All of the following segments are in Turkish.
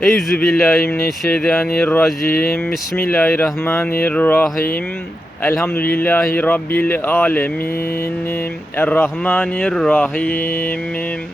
Eyüzü billahi mineşşeytanirracim. Bismillahirrahmanirrahim. Elhamdülillahi rabbil alamin. Errahmanirrahim.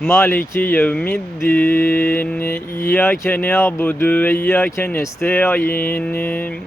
Maliki yevmiddin. İyyake na'budu ve iyyake nestaîn.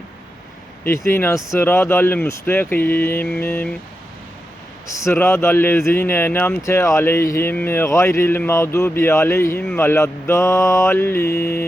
İhdinas sıratal müstakim. Sıradallezine enemte aleyhim gayril mağdubi aleyhim veleddallin.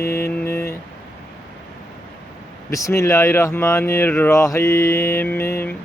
Bismillahirrahmanirrahim.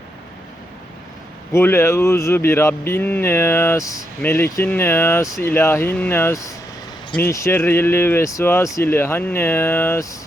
Kul euzu bi rabbin nas, melikin nas, ilahin nas, min şerril vesvasil hannas,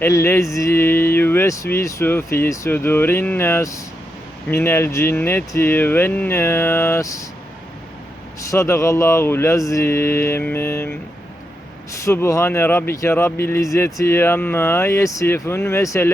ellezi yuvesvisu fi sudurin nas minel cinneti ve nas. Sadakallahu lazim. Subhane rabbike rabbil izzeti amma yesifun ve selam.